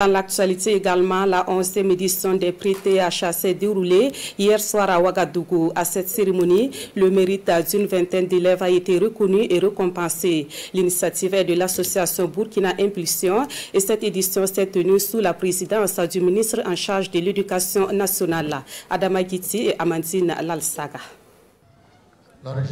Dans l'actualité également, la 11e édition des prix TH s'est déroulée hier soir à Ouagadougou. À cette cérémonie, le mérite d'une vingtaine d'élèves a été reconnu et récompensé. L'initiative est de l'association Burkina Impulsion et cette édition s'est tenue sous la présidence du ministre en charge de l'éducation nationale, Adama Giti et Amandine Lalsaga.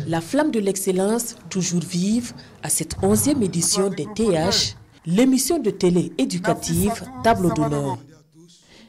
La flamme de l'excellence, toujours vive, à cette 11e édition des TH, l'émission de télé éducative Tableau d'honneur.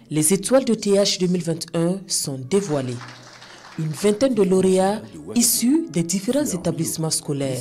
Les étoiles de TH 2021 sont dévoilées. Une vingtaine de lauréats issus des différents établissements scolaires.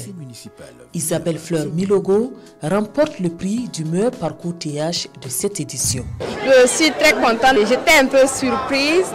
Isabelle Fleur Milogo remporte le prix du meilleur parcours TH de cette édition. Je suis très contente. J'étais un peu surprise.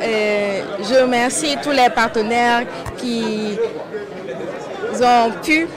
je remercie tous les partenaires qui ont pu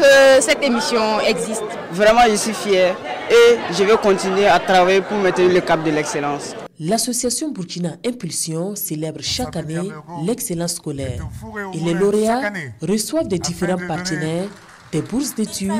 que cette émission existe. Vraiment, je suis fier et je vais continuer à travailler pour maintenir le cap de l'excellence. L'association Burkina Impulsion célèbre chaque année l'excellence scolaire et les lauréats reçoivent des différents partenaires des bourses d'études,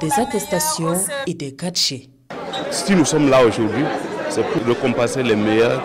des attestations et des gadgets. Si nous sommes là aujourd'hui, c'est pour récompenser les meilleurs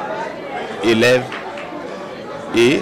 élèves et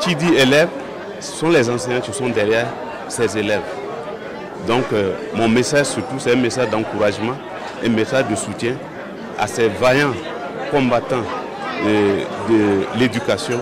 qui dit élèves, ce sont les enseignants qui sont derrière ces élèves. Donc euh, mon message surtout, c'est un message d'encouragement, un message de soutien à ces vaillants combattants de, de l'éducation.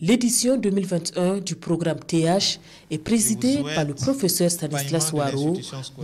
L'édition 2021 du programme TH est présidée par le professeur Stanislas Ouaro,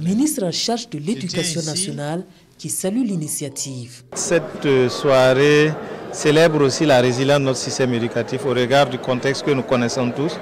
ministre en charge de l'éducation nationale, qui salue l'initiative. Cette soirée célèbre aussi la résilience de notre système éducatif au regard du contexte que nous connaissons tous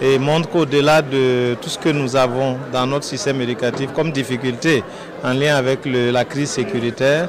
et montre qu'au-delà de tout ce que nous avons dans notre système éducatif comme difficulté en lien avec la crise sécuritaire,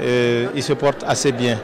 euh, il se porte assez bien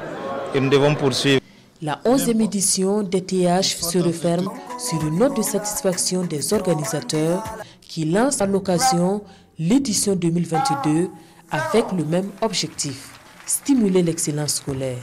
et nous devons poursuivre. La 11e édition des TH se referme sur une note de satisfaction des organisateurs qui lancent à l'occasion l'édition 2022 avec le même objectif, stimuler l'excellence scolaire.